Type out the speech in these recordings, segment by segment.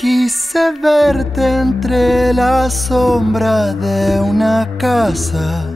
Quise verte entre las sombras de una casa.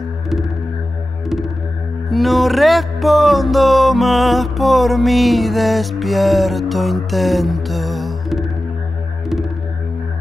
No respondo más por mi despierto intento.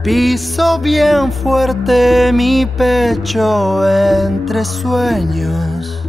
Piso bien fuerte mi pecho entre sueños.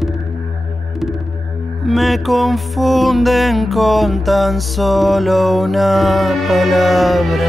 Me confunden con tan solo una palabra.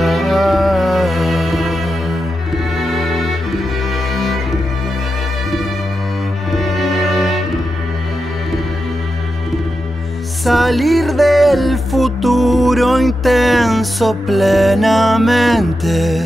Salir del futuro intenso plenamente.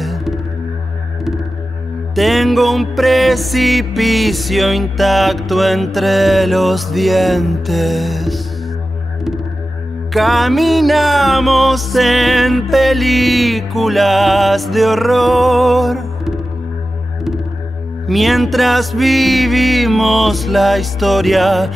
Tengo un precipicio intacto entre los dientes. Caminamos en películas de horror. Mientras vivimos la historia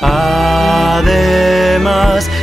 Además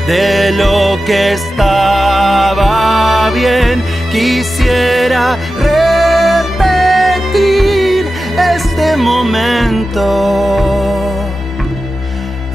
de lo que estaba bien, quisiera repetir este momento,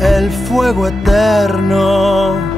el fuego eterno.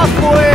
halfway.